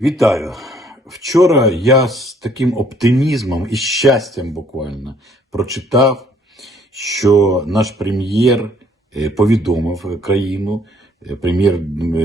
Вітаю! Вчора я з таким оптимізмом і щастям буквально прочитав, що наш прем'єр е, повідомив країну, е, прем'єр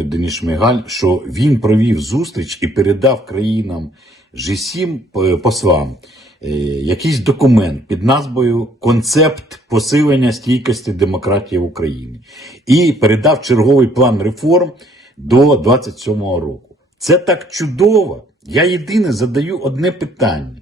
Денис Шмигаль, що він провів зустріч і передав країнам G7 послам е, якийсь документ під назвою Концепт посилення стійкості демократії в Україні і передав черговий план реформ до 27-го року. Це так чудово. Я єдине задаю одне питання.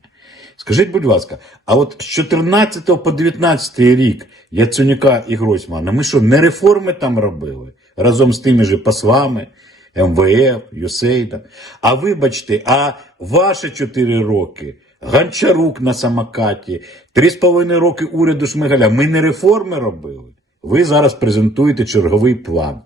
Скажіть, будь ласка, а от з 14 по 19 рік Яценюка і Гройсмана, ми що, не реформи там робили разом з тими же послами, МВФ, ЮСЕЙДом? А вибачте, а ваші 4 роки Гончарук на самокаті, 3,5 роки уряду Шмигаля, ми не реформи робили? Ви зараз презентуєте черговий план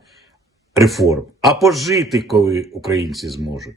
реформ. А пожити, коли українці зможуть.